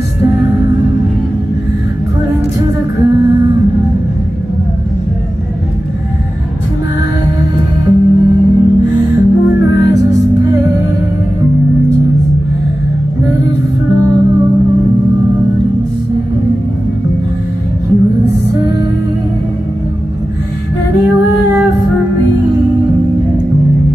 anchors down, put into the ground.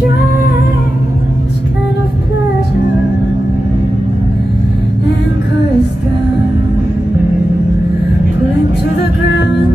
To the ground.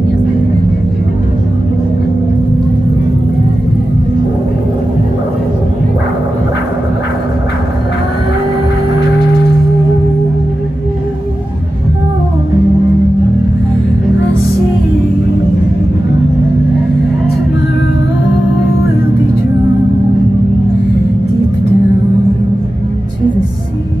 to the sea.